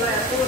Amor.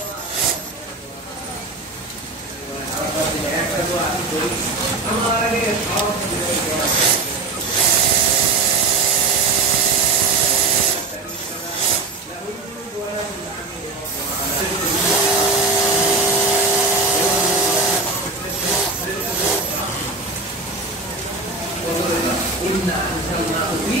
Inna anzalnahu fi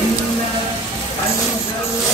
Inna anzalnahu